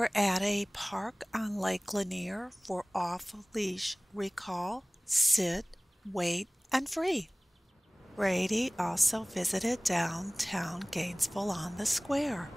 We're at a park on Lake Lanier for off-leash recall, sit, wait, and free. Brady also visited downtown Gainesville on the square.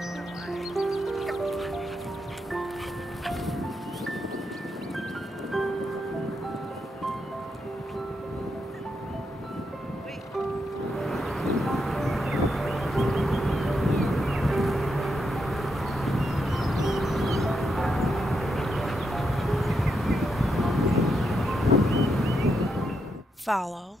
Follow